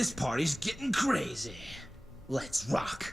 This party's getting crazy. Let's rock.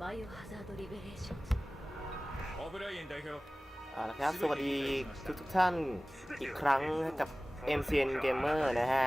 バイオハザードリベレーションズオブライエン代表 เอาละครับ สวัสดีทุกทุกๆท่านอีกครั้งกับ MCN Gamer นะฮะ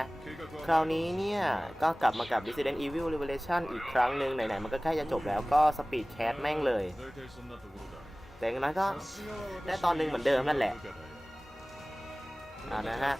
คราวนี้เนี่ย ก็กลับมากับ Resident Evil Revelation อีกครั้งหนึ่งไหน ๆ มันก็ใกล้จะจบแล้วก็สปีดแคสแม่งเลย 大体そんなところだ แต่อย่างนั้นก็ ได้ตอนหนึ่งเหมือนเดิมนั่นแหละ อ่านะฮะ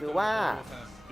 คือว่า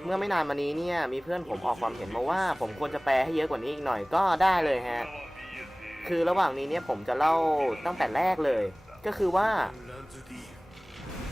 เมื่อไม่นานมานี้เนี่ย มีเพื่อนผมออกความเห็นมาว่า ผมควรจะแปลให้เยอะกว่านี้อีกหน่อยก็ได้เลยฮะ คือระหว่างนี้เนี่ยผมจะเล่าตั้งแต่แรกเลย ก็คือว่า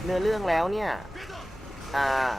เนื้อเรื่องแล้วเนี่ยอ่า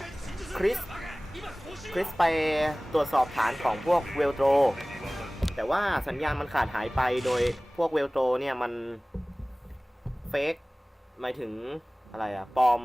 คริสคริสไปตรวจสอบฐานของพวกเวลโตรแต่ว่าสัญญาณมันขาดหายไปโดยพวกเวลโตรเนี่ยมันเฟกหมายถึงอะไรอะปลอม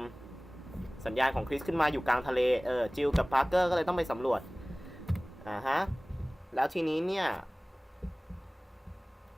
สัญญาณของคริสขึ้นมาอยู่กลางทะเลเออจิลกับพาร์เกอร์ก็เลยต้องไปสำรวจอ่าฮะแล้วทีนี้เนี่ย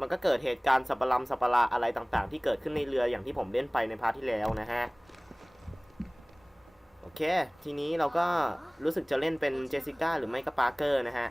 มันก็เกิดเหตุการณ์สับปะรำสับปะราอะไรต่างๆ ที่เกิดขึ้นในเรืออย่างที่ผมเล่นไปในพาร์ทที่แล้วนะฮะ โอเค ทีนี้เราก็รู้สึกจะเล่นเป็นเจสสิก้าหรือไม่ก็ปาร์เกอร์นะฮะ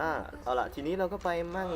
อ่าเอาละทีนี้เราก็ไปมั่ง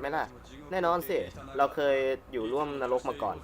ไม่ล่ะ แน่นอนสิ เราเคยอยู่ร่วมนรกมาก่อน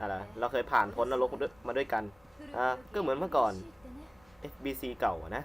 อะไรเราเคยผ่านพ้นนรกมาด้วยกันอ่าก็เหมือนเมื่อก่อน FBC เก่าอะนะ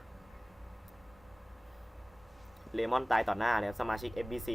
เลมอนตายต่อหน้าเลยครัสมาชิก FBC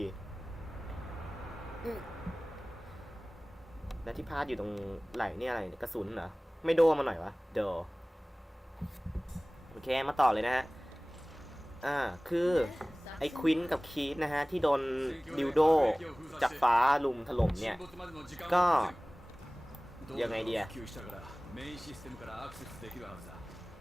และที่พาดอยู่ตรงไหล่นี่อะไรกระสุนเหรอ ไม่โดมาหน่อยวะ เดอโอเค มาต่อเลยนะฮะ อ่า คือไอควินกับคีฟนะฮะ ที่โดนดิวโดจากฟ้าลุมถล่มเนี่ย ก็ ยังไงเดีย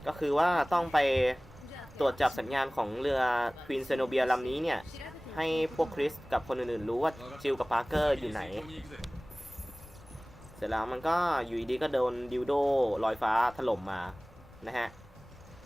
ก็คือว่าต้องไป ตรวจจับสัญญาณของเรือควีนเซโนเบียลำนี้เนี่ย ให้พวกคริสกับคนอื่นๆ รู้ว่าจิลกับพาร์เกอร์อยู่ไหน เสร็จแล้วมันก็อยู่ดีๆก็โดนดิวโดลอยฟ้าถล่มมา นะฮะ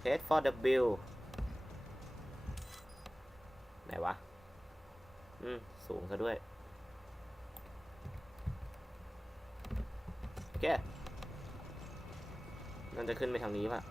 head for the bill ไหนวะ อืม สูงซะด้วย โอเคนั่นจะขึ้นไปทางนี้ปะ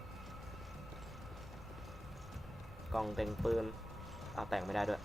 กล่องแต่งปืนเอาแต่งไม่ได้ด้วย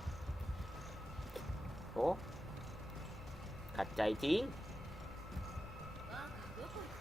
โอ้ขัดใจจริง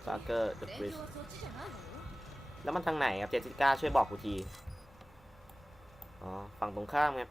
ซาเกอร์เดอะบริสแล้วมันทางไหนครับเจสิก้าช่วยบอกกูที อ๋อ ฝั่งตรงข้ามครับ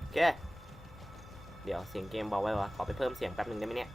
โอเค เดี๋ยวเสียงเกมบอกไว้วะ ขอไปเพิ่มเสียงแป๊บหนึ่งได้ไหมเนี่ย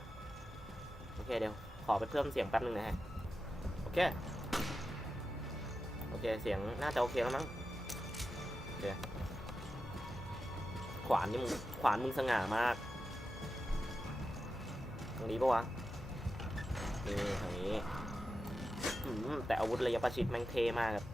โอเคเดี๋ยว ขอไปเพิ่มเสียงแป๊บหนึ่งนะฮะ โอเค โอเค เสียงน่าจะโอเคแล้วมั้ง วานนี่มึงขวานมึงสง่ามาก ตรงนี้ปะวะนี่ทางนี้แต่อาวุธระยะประชิดแม่งเทมากครับ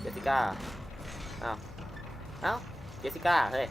เจสสิก้าอ้าวเอ้าเจสสิก้าเฮ้ย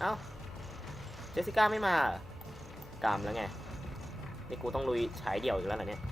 เอ้าเจสสิก้าไม่มากามแล้วไงนี่กูต้องลุยฉายเดี่ยวอีกแล้วเหรอเนี่ย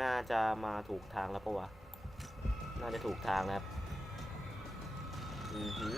น่าจะมาถูกทางแล้วปะวะ น่าจะถูกทางนะครับ อือหือ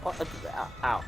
โอ้เอ้ยอ้าวอ้าว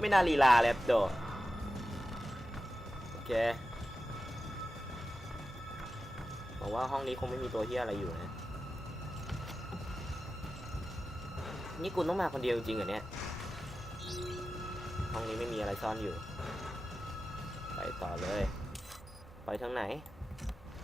ไม่น่าลีลาเลยครับโดโอเคบอกว่าห้องนี้คงไม่มีตัวเฮียอะไรอยู่นะ นี่คุณต้องมาคนเดียวจริงเหรอเนี่ย ห้องนี้ไม่มีอะไรซ่อนอยู่ ไปต่อเลย ไปทางไหน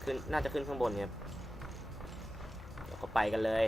ขึ้น น่าจะขึ้นข้างบนเนี่ยเราก็ไปกันเลย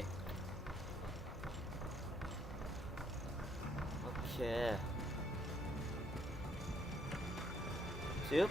โอเคซึบ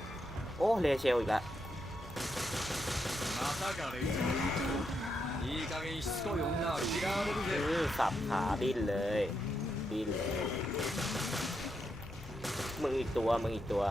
โอ้ เลเชลอีกละสับขาบินเลย บินเลย มึงอีกตัว มึงอีกตัว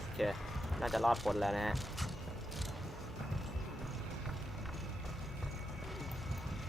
โอเค น่าจะรอดพ้นแล้วนะฮะ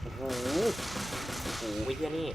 โอ้โห โอ้โหไอ้เหี้ยนี่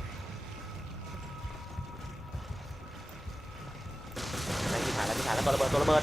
แม่งที่ผ่านแล้วที่ผ่านแล้วตัวระเบิดตัวระเบิด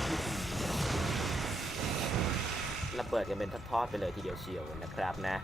ระเบิดกันเป็นทอดๆไปเลยทีเดียวเชียวนะครับนะ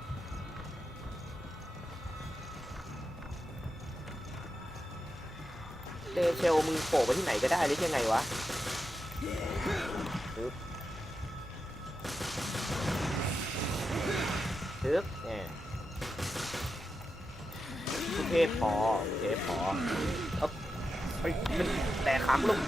เดเชลมึงโผล่ไปที่ไหนก็ได้หรือยังไงวะฮึบฮึบเนี่ยโอเคพอโอเคพอเอาเฮ้ยมันแดกขาลูก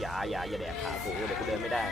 อย่าอย่าอย่าแดกขากูเดี๋ยวกูเดินไม่ได้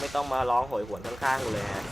ไม่ต้องมาร้องโหยหวนข้างๆกูเลยฮะ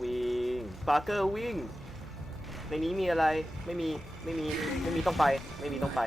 วิ่งปาร์เกอร์วิ่ง ในนี้มีอะไร ไม่มี ไม่มี ไม่มีต้องไป ไม่มีต้องไป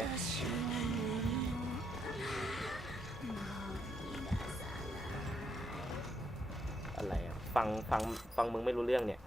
อะไรอะฟัง ฟัง ฟังมึงไม่รู้เรื่องเนี่ย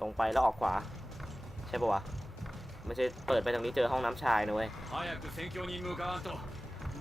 ตรงไปแล้วออกขวา ใช่ปะวะ ไม่ใช่เปิดไปตรงนี้เจอห้องน้ำชายนะเว้ย 早く戦況に向かわんと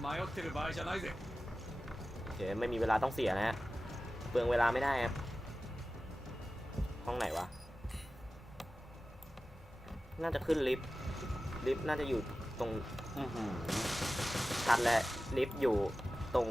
迷ってる場合じゃないぜ โอเคไม่มีเวลาต้องเสียนะฮะ เปลืองเวลาไม่ได้ครับ ห้องไหนวะ น่าจะขึ้นลิฟต์ลิฟต์น่าจะอยู่ตรงอือหือชัดแหละลิฟต์อยู่ตรง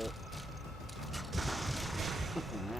อื้อหือ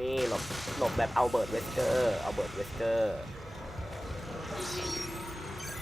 นี่หลบหลบแบบเอาเบิร์ตเวสเกอร์เอาเบิร์ตเวสเกอร์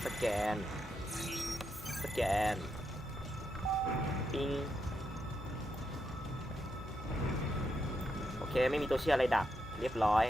สแกน สแกนปิงโอเค ไม่มีตัวเชื่ออะไรดัก เรียบร้อย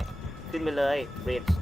ขึ้นไปเลยบริดจ์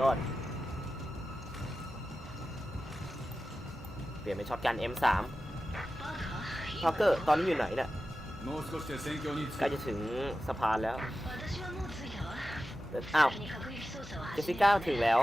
รอด เปลี่ยนเป็นช็อตกัน M3 พากเกอร์ตอนนี้อยู่ไหนเนี่ยใกล้จะถึงสะพานแล้ว อ้าว เจสิก้าถึงแล้ว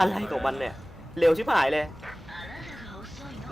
อะไรของมันเนี่ย เร็วชิบหายเลย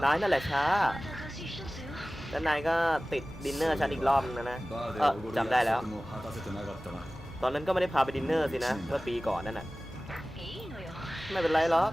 นายนั่นแหละช้า แล้วนายก็ติดดินเนอร์ฉันอีกรอบนะนะ เออจำได้แล้ว ตอนนั้นก็ไม่ได้พาไปดินเนอร์สินะ เมื่อปีก่อนนั่นน่ะ ไม่เป็นไรหรอก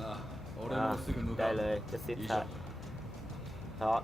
อ่าเรอะโมซึนุได้เลยจะซิดครับ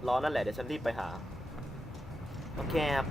รอนั่นแหละเดี๋ยวฉันรีบไปหา โอเคครับ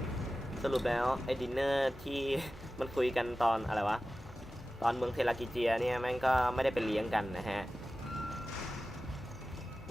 สรุปแล้วไอ้ดินเนอร์ที่ มันคุยกันตอนอะไรวะ ตอนเมืองเทลากิเจียเนี่ยแม่งก็ไม่ได้เป็นเลี้ยงกันนะฮะ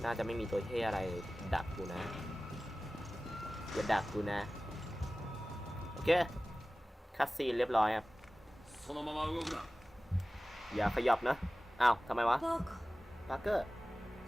น่าจะไม่มีตัวเท่อะไรดักกูนะ อย่าดักกูนะ โอเค คัดซีนเรียบร้อยครับ อย่าขยับนะ อ้าวทำไมวะาร์เกอร์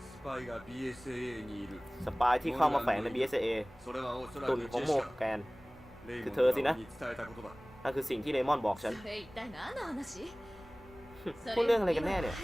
スパイが BSAA にいる สปายที่เข้ามาแฝงใน BSA それはおそら ตุน く ของ ジェ โม シカ แกน レイモン คือเธอสินะ に伝えたことだ นั่นคือสิ่งที่เลมอนบอกฉัน それ一体何の話 พูดเรื่องอะไรกันแน่เนี่ย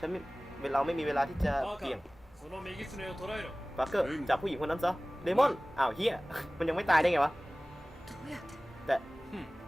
ฉันไม่เราไม่มีเวลาที่จะเปลี่ยน その右すねを捉えろ ปาร์เกอร์จับผู้หญิงคนนั้นซะ เลมอน อ้าวเฮีย มันยังไม่ตายได้ไงวะ どうやって แต่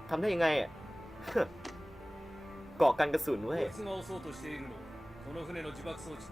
ทำได้ยังไงอ่ะ เกาะกันกระสุนเว้ย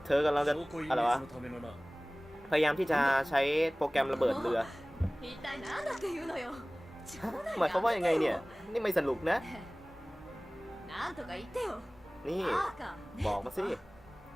เธอกำลังจะอะไรวะพยายามที่จะใช้โปรแกรมระเบิดเรือหมายความว่ายังไงเนี่ย นี่ไม่สนุกนะ นี่ บอกมาสิ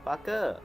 ปาร์เกอร์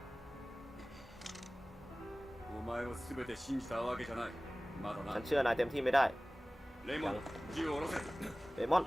ฉันเชื่อนายเต็มที่ไม่ได้เลมอนเลมอน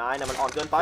นายน่ะมันอ่อนเกินไป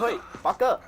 เฮ้ยปักเกอร์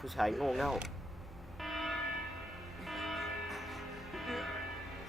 ผู้ชายโง่เง่า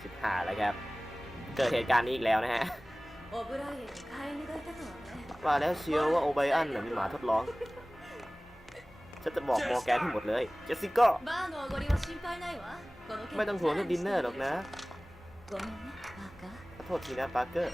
สิบหาแล้วครับ เกิดเหตุการณ์นี้อีกแล้วนะฮะว่าแล้วเชียวว่าโอไบอันมีหมาทดลองฉันจะบอกมอแกนทั้งหมดเลย เจสสิก้าไม่ต้องห่วงเรื่องดินเนอร์หรอกนะขอโทษทีนะปาร์เกอร์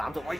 ตามส่งไป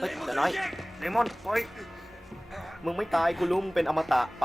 เฮ้ยแต่น้อยเลมอนปมึงไม่ตายกูรู้มึงเป็นอมตะไป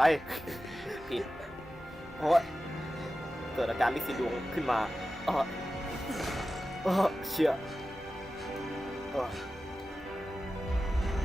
ผิดเพราะเกิดอาการลิซิดวงขึ้นมาเออเออเชื่อ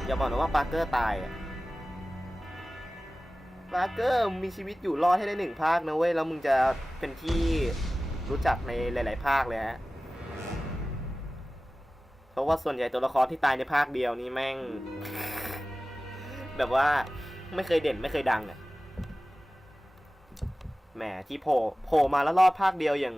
อย่าบอกนะว่าปาร์เกอร์ตายอะปาร์เกอร์มีชีวิตอยู่รอดให้ได้หนึ่งภาคนะเว้ย แล้วมึงจะเป็นที่รู้จักในหลาย ๆ ภาคเลยฮะ ว่าส่วนใหญ่ตัวละครที่ตายในภาคเดียวนี่แม่ง แบบว่าไม่เคยเด่นไม่เคยดังอะแหมที่โผล่โผล่มาแล้วรอดภาคเดียวอย่าง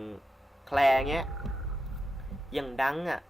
แคลร์เงี้ยอย่างดังอะ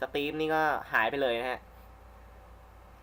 สตีฟนี่ก็หายไปเลยนะฮะ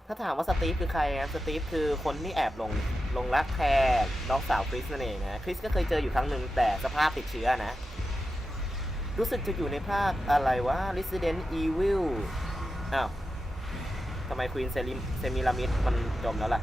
ถ้าถามว่าสตีฟคือใครครับสตีฟคือคนที่แอบลงลงรักแคร์น้องสาวคริสนั่นเองนะคริสก็เคยเจออยู่ครั้งหนึ่งแต่สภาพติดเชื้อนะ รู้สึกจะอยู่ในภาคอะไรวะ Resident Evil อ้าวทำไมควีนเซริมเซมิลามิดมันจมแล้วล่ะ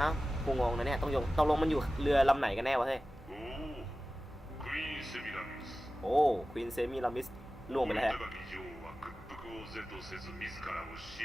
ฮะกูงงนะเนี่ยต้องยงต้องลงมันอยู่เรือลำไหนกันแน่วะเฮ้ยโอ้ควีนเซมิลามิสล่วงไปแล้ว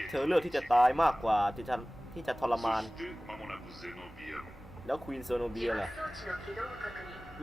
เธอเลือกที่จะตายมากกว่าที่ฉัที่จะทรมาน แล้วควีนโซโนเบียล่ะ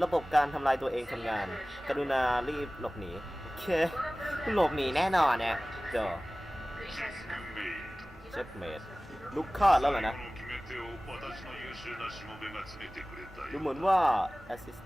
ระบบการทำลายตัวเองทำงาน กรุณารีบหลบหนี โอเค หลบหนีแน่นอนเนี่ยจอเช็ดเมดลุกคาดแล้วเหรอนะ ดูเหมือนว่าแอสซิส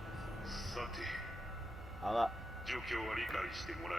เอาละ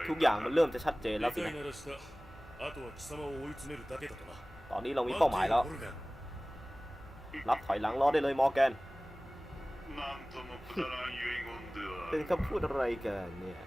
ทุกอย่างมันเริ่มจะชัดเจนแล้วสินะตอนนี้เรามีเป้าหมายแล้ว รับถอยหลังรอได้เลยมอแกน เป็นคำพูดอะไรกันเนี่ย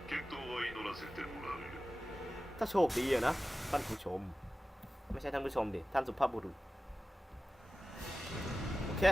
ถ้าโชคดีอะนะ ท่านผู้ชม ไม่ใช่ท่านผู้ชมดิ ท่านสุภาพบุรุษ โอเค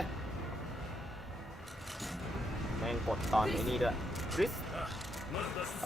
แม่งกดตอนไอ้นี่ด้วยคริส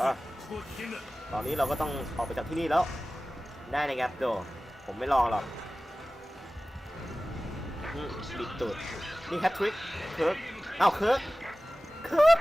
อะตอนนี้เราก็ต้องออกไปจากที่นี่แล้ว ได้นะครับโดผมไม่รอหรอก บิดตูดนี่แฮตทริกเคิร์กอ้าวเคิร์กเคิร์ก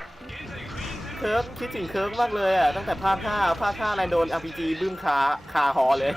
เคิร์กคิดถึงเคิร์กมากเลยอะตั้งแต่ภาค5ภาค5นายโดน RPG บึ้มคาคาฮอเลย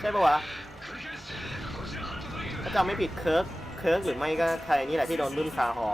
ใช่ปะวะถ้าจำไม่ผิดเคิร์กเคิร์กหรือไม่ก็ใครนี่แหละที่โดนบึ้มคาฮอ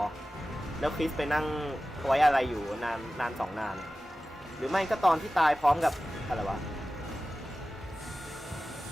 แล้วคริสไปนั่งไว้อะไรอยู่นานนานสองนาน หรือไม่ก็ตอนที่ตายพร้อมกับอะไรวะ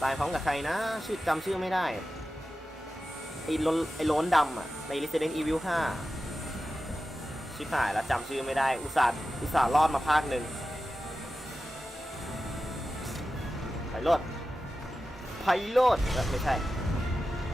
ตายพร้อมกับใครนะชื่อจำชื่อไม่ได้ ไอ้ล้นไอ้ล้นดำอะ ใน Resident Evil 5 ชิบหายแล้วจำชื่อไม่ได้ อุตส่าห์อุตส่าห์รอดมาภาคหนึ่งไพโรดไพโรดไม่ใช่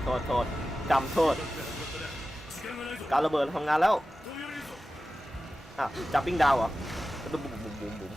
โทษโทษจำโทษ การระเบิดทำงานแล้วอะจับปิ้งดาวเหรอบุ๋บุ๋มบุ๋มบุ๋มบุ๋ม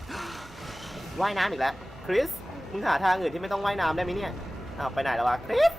ว่ายน้ำอีกแล้ว คริส มึงหาทางอื่นที่ไม่ต้องว่ายน้ำได้ไหมเนี่ยอ้าวไปไหนแล้ววะ คริส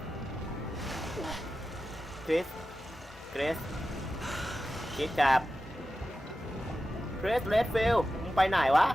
คริสคริสคริสจับคริสเรดฟิลมึงไปไหนวะ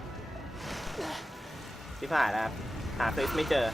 ที่ผ่านแล้วครับหาคริสไม่เจอ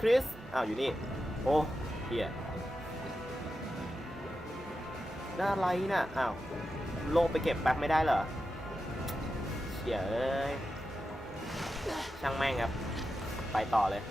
คริสอ้าวอยู่นี่ โอ้เฮียได้อะไรน่ะอ้าวโลกไปเก็บแป๊บไม่ได้เหรอเฉียเอ้ยช่างแม่งครับ ไปต่อเลย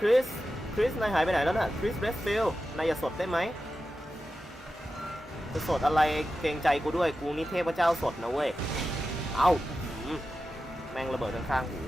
คริส คริสนายหายไปไหนแล้วน่ะคริสเรสฟิลนายอย่าสดได้ไหมจะสดอะไรเกรงใจกูด้วยกูนี่เทพเจ้าสดนะเว้ย เอ้าอื้อหือแม่งระเบิดข้างๆหู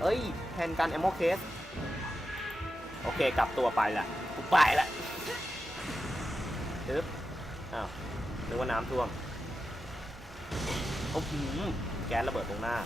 เอ้ยแทนกันแอมโมเคส โอเคกลับตัวไปละกูไปละปึ๊บอ้าวนึกว่าน้ำท่วมโอ้โหแก๊สระเบิดตรงหน้า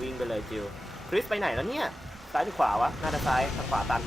วิ่งไปเลยจิว คริสไปไหนแล้วเนี่ย ซ้ายหรือขวาวะ น่าจะซ้ายทางขวาตัน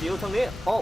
จิวทางนี้ โอ้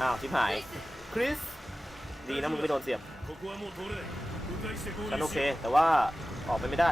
อ้าวชิบหาย คริส ดีนะมึงไม่โดนเสียบกันโอเค แต่ว่าออกไปไม่ได้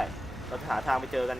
เราจะหาทางไปเจอกัน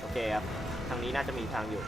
โอเคครับ ทางนี้น่าจะมีทางอยู่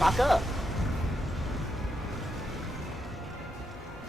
ปาร์เกอร์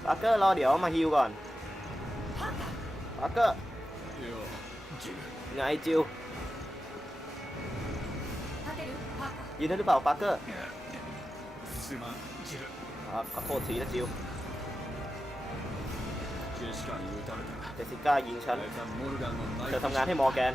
ปาร์เกอร์รอเดี๋ยวมาฮิวก่อนปาร์เกอร์ ไงจิวยืนได้หรือเปล่าปาร์เกอร์ขอโทษทีนะจิวเจสิก้ายิงฉันเธอทำงานให้มอร์แกน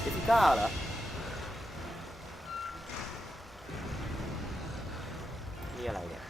เจสิก้าเหรอนี่อะไรเนี่ย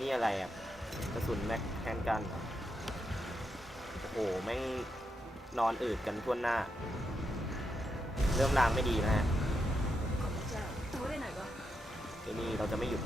นี่อะไรอะกระสุนแม็กแฮนกันเหรอ โอ้โหแม่งนอนอืดกันทั่วหน้า เริ่มรางไม่ดีนะฮะไอ้นี่เราจะไม่หยุด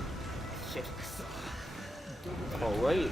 โอ้โห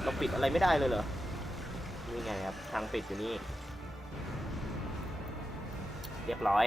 เราปิดอะไรไม่ได้เลยเหรอ นี่ไงครับ ทางปิดอยู่นี่ เรียบร้อย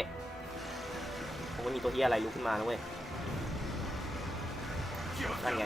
โอ้มีตัวที่อะไรลุกขึ้นมาแล้วเว้ย นั่นไง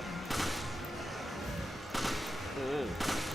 อืม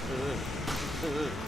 อืมอืม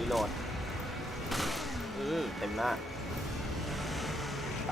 รีโหลดอือเต็มหน้า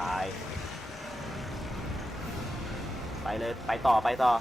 ตาย ไปเลย ไปต่อไปต่อ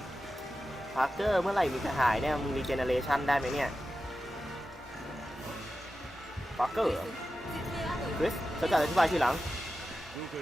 พาร์เกอร์เมื่อไหร่มีงจะหายเนี่ย มึงรีเจเนเรชันได้ไหมเนี่ยพาร์เกอร์คริสฉันอธิบายทีหลัง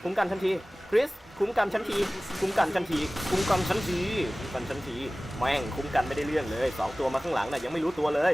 คุ้มกันทันที คริส คุ้มกันชั้นที คุ้มกันชั้นที คุ้มกันชั้นที คุ้มกันชั้นที แม่งคุ้มกันไม่ได้เรื่องเลยสองตัวมาข้างหลังน่ยยังไม่รู้ตัวเลย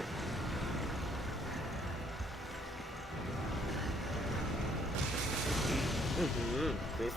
ฟิส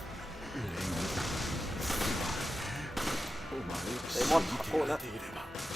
เดมอนขอโทษนะ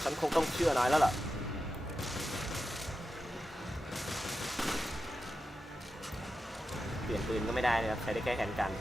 ฉันคงต้องเชื่อนายแล้วล่ะ เปลี่ยนปืนก็ไม่ได้นะครับ ใช้ได้แค่แทนกัน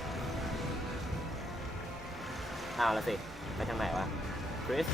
เอาละสิ ไปทางไหนวะคริส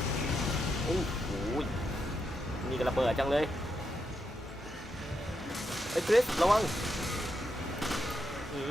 โอ้โหมีกระเบิดจังเลยไอ้คริส ระวัง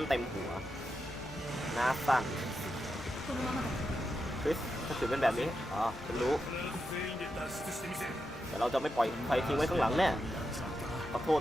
เต็มหัว น้าตั้งคริสถ้าถือเป็นแบบนี้ อ๋อ ฉันรู้ แต่เราจะไม่ปล่อยใครทิ้งไว้ข้างหลังแน่ ขอโทษ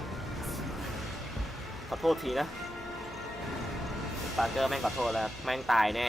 ขอโทษทีนะ ปาร์เกอร์แม่งขอโทษแล้ว แม่งตายแน่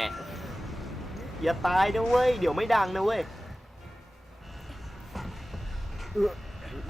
อย่าตายนะเว้ย เดี๋ยวไม่ดังนะเว้ย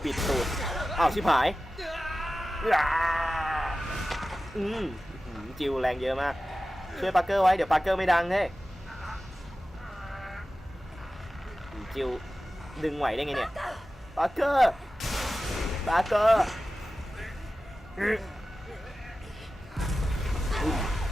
ปิดตูด อ้าว ชิบหาย อืมจิวแรงเยอะมาก ช่วยปาร์เกอร์ไว้ เดี๋ยวปาร์เกอร์ไม่ดังเฮ้จิวดึงไหวได้ไงเนี่ยปาร์เกอร์ปาร์เกอร์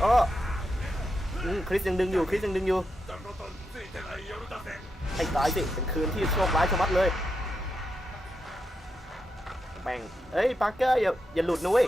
โอคริสยังดึงอยู่คริสยังดึงอยู่ไอ้ตายสิเป็นคืนที่โชคร้ายชะมัดเลยแบงเอ้ยปาร์เกอร์อย่าอย่าหลุดนะเว้ย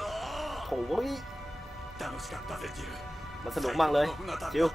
โถ่ มันสนุกมากเลยจิว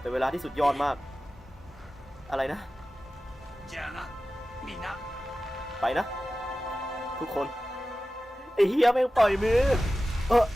เป็นเวลาที่สุดยอดมาก อะไรนะ ไปนะ ทุกคนไอเฮียแม่งปล่อยมือ เออ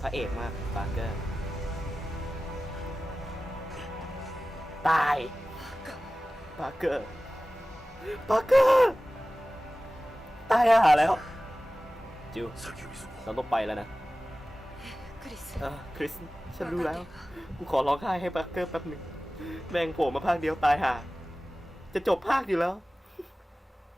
พระเอกมากปาร์เกอร์ ตายปาร์เกอร์ปาร์เกอร์ตายอาแล้ว จิวเราต้องไปแล้วนะ คริสอะคริส ฉันรู้แล้ว กูขอร้องไห้ให้ปักเกอร์แป๊บหนึ่งแม่งโผล่มาภาคเดียวตายห่า จะจบภาคอยู่แล้ว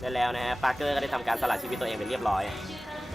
ได้แล้วนะฮะปาร์เกอร์ก็ได้ทำการสละชีวิตตัวเองไปเรียบร้อย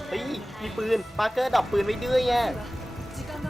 เฮ้ย มีปืน ปาร์เกอร์ดรอปปืนไว้ด้วยแย่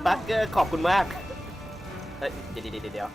ปาร์เกอร์ขอบคุณมาก เฮ้ย เดี๋ยวเดี๋ยวเดี๋ยว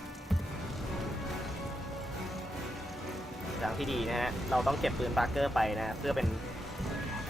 ทางที่ดีนะฮะ เราต้องเก็บปืนปาร์เกอร์ไปนะ เพื่อเป็น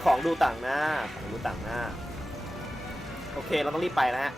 ของดูต่างหน้า ของดูต่างหน้า โอเค เราต้องรีบไปนะฮะ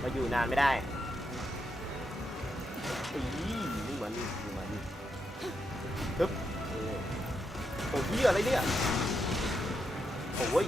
เราอยู่นานไม่ได้อีนี่เหมือนนี่เหมือนนี่ฮึบโอ้ยเหี้ยอะไรเนี่ยโอ้ย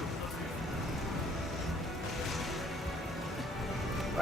ห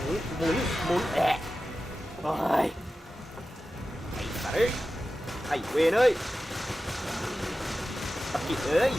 มุนหมุนหมุนแอะโอ้ยไอ้สัตว์ เอ้ยไอ้เวรเอ้ยปากกิดเอ้ย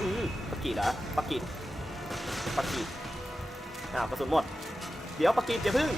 อืมปากกิดเหรอปากกิดปากกิดอ้าวกระสุนหมด เดี๋ยวปากกิดอย่าพึ่ง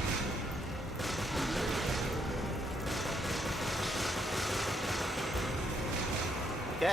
โอเค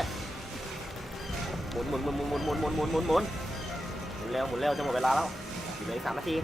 หมุนหมุนหมุนหมุนหมุนหมุนหมุนหมุนหมุนหมุนหมุนเร็วหมุนเร็วจะหมดเวลาแล้วอีกเหลืออีกสามนาที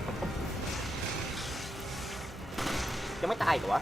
จะไม่ตายเหรอวะ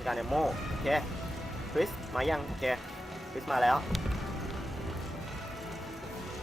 ินการเนโมโอเคคริสมายังโอเคคริสมาแล้ว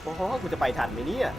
โอ้โหกูจะไปทันไหมเนี่ย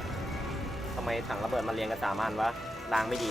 ทำไมถังระเบิดมาเรียงกันสามอันวะล้างไม่ดี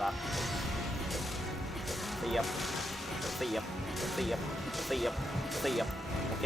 สัตว์เสียบเสียบเสียบเสียบเสียบโอเค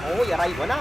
โอ้ยอะไรอีกวะน่ะ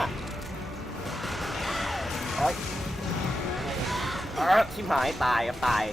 โอ้ย อะชิบหายตายครับตาย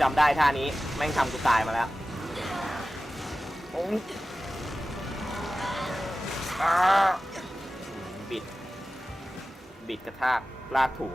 จำได้ท่านี้ แม่งทำกูตายมาแล้วโอ้ยอะบิด บิดกระทากลากถู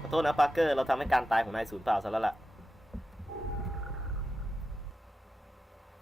ขอโทษนะปาร์เกอร์เราทำให้การตายของนายสูญเปล่าซะแล้วล่ะ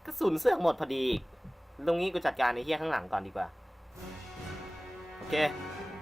กระสุนเสือกหมดพอดี ตรงนี้กูจัดการในเฮี้ยข้างหลังก่อนดีกว่า โอเค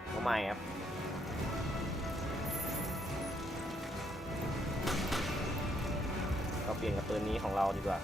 เอาใหม่ครับ เราเปลี่ยนกับปืนนี้ของเราดีกว่า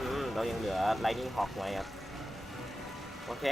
อืมเรายังเหลือ Lightning Hawk ไว้ครับ โอเค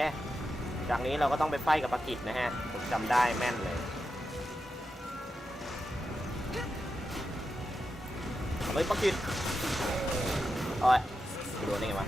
จากนี้เราก็ต้องไปไฟกับปากิจนะฮะ ผมจำได้แม่นเลย เอาไปปากิจโอ้ยโดนได้ไงวะ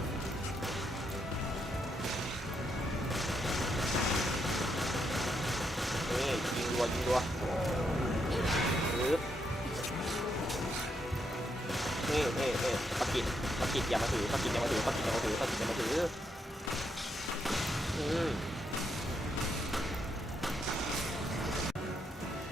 นี่ยิงรัวยิงรัว นี่นี่นี่ปกิจปกิจอย่ามาถือปกิจอย่ามาถือปกิจอย่ามาถือปกิจอย่ามาถืออืม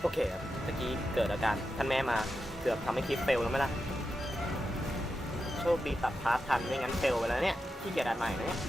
โอเคครับเมื่อกี้เกิดอาการท่านแม่มาเกือบทำให้คลิปเฟลแล้วไหมล่ะ โชคดีตัดพาร์ททันไม่งั้นเฟลไปแล้วเนี่ยขี้เกียจอัดใหม่นะเนี่ย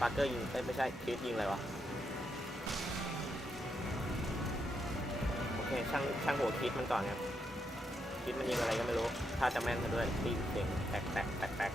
ปาร์เกอร์ยิงเอ้ยไม่ใช่คริสยิงอะไรวะโอเคช่างช่างหัวคิดมันก่อนครับ คิดมันยิงอะไรก็ไม่รู้ ถ้าจะแม่นมาด้วยตีเสียงแตกแตกแตกแตก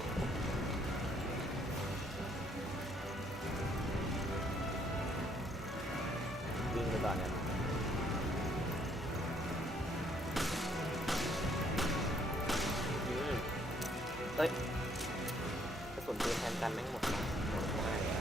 วิ่งไปก่อนครับอืมเอ้ยกระสุนปืนแทนกันแม่งหมดแล้วไม่อะ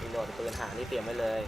รีโหลดปืนหานี่เตรียมไว้เลย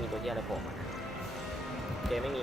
มีตัวเหี้ยอะไรโผล่มาโอเคไม่มี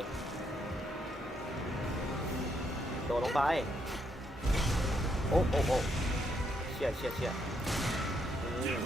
โดดลงไป โอ้โอ้โอ้เชี่ยเชี่ยเชี่ยอืม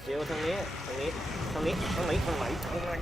เชี่ยวทางนี้ทางนี้ทางนี้ทางไหนทางไหนทางไหน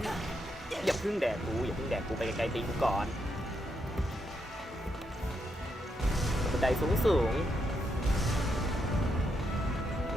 อย่าเพึ่งแดกกูอย่าเพึ่งแดกกูไปไกลๆตีกูก่อนบันไดสูงสูง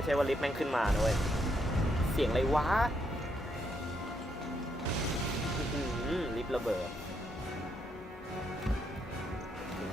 ใช่ว่าลิฟต์แม่งขึ้นมานะเว้ย เสียงอะไรวะลิฟต์ระเบิด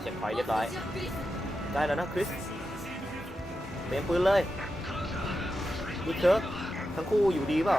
เช็คพอยต์เรียบร้อย ได้แล้วนะคริสเตรียมปืนเลยนี่เคิร์กทั้งคู่อยู่ดีเปล่า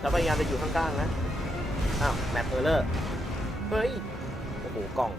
ฉันพยายามจะอยู่ข้างๆนะ อ้าวแมปเออร์เลอร์ เฮ้ย โอ้โห กล่อง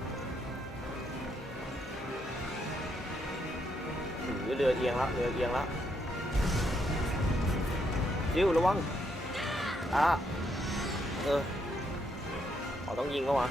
หือเรือเอียงแล้วเรือเอียงแล้วจิวระวังอะเอออ๋อต้องยิงเขาวะ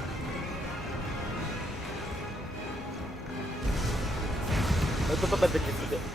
เฮ้ยไปไปไปไป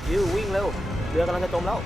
ยิววิ่งเร็วเรือกำลังจะจมแล้ว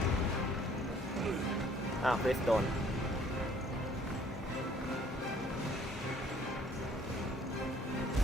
อ้าวคริสโดน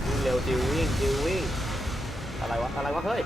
วิ่งเร็วจิววิ่งจิววิ่งอะไรวะอะไรวะเฮ้ย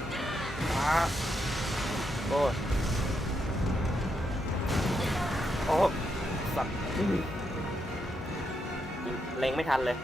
โอ้ยโอ้สัตว์ยิงเล็งไม่ทันเลย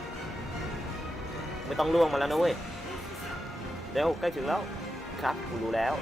ไม่ต้องล่วงมาแล้วนะเว้ย เร็วใกล้ถึงแล้ว ครับกูรู้แล้ว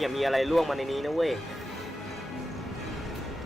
อย่ามีอะไรล่วงมาในนี้นะเว้ย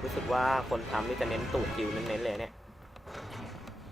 รู้สึกว่าคนทำนี่จะเน้นตูดจิวเน้นๆเลยเนี่ย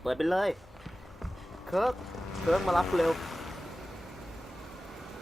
เปิดไปเลย เคิร์กเคิร์กมารับเร็ว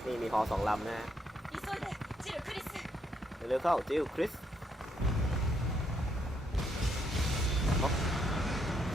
นี่มีฮอสองลำนะฮะเร็วเข้าจิลคริส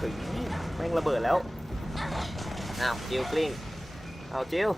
ถึงแม่งระเบิดแล้ว อ้าวจิลกริ้งเอาจิล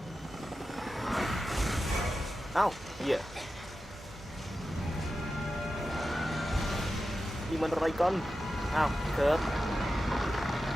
อ้าวเหี้ยนี่มันอะไรกันอ้าวเคิร์ฟ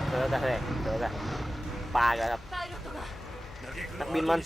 เคิร์ฟกันเลเคิร์ฟกันปลากันครับนักบินมัน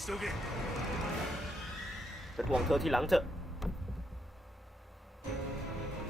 เป็นห่วงเธอทีหลังเถอะ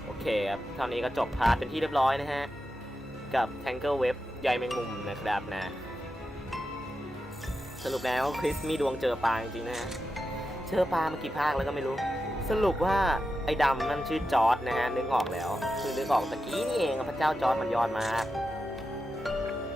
โอเคครับเท่านี้ก็จบพาร์ทเป็นที่เรียบร้อยนะฮะ กับ Tangle Web ใยแมงมุมนะครับนะ สรุปแล้วคริสมีดวงเจอปลาจริงๆนะฮะ เจอปลามากี่ภาคแล้วก็ไม่รู้ สรุปว่าไอ้ดำนั่นชื่อจอร์ดนะฮะ นึกออกแล้ว คือนึกออกตะกี้นี่เองพระเจ้าจอร์ดมันยอดมาก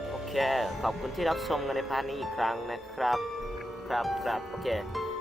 โอเค ขอบคุณที่รับชมกันในพาร์ทนี้อีกครั้งนะครับ ครับครับโอเค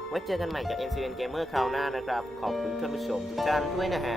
ไว้เจอกันใหม่จาก NCN Gamer คราวหน้านะครับ ขอบคุณท่านผู้ชมทุกท่านด้วยนะฮะ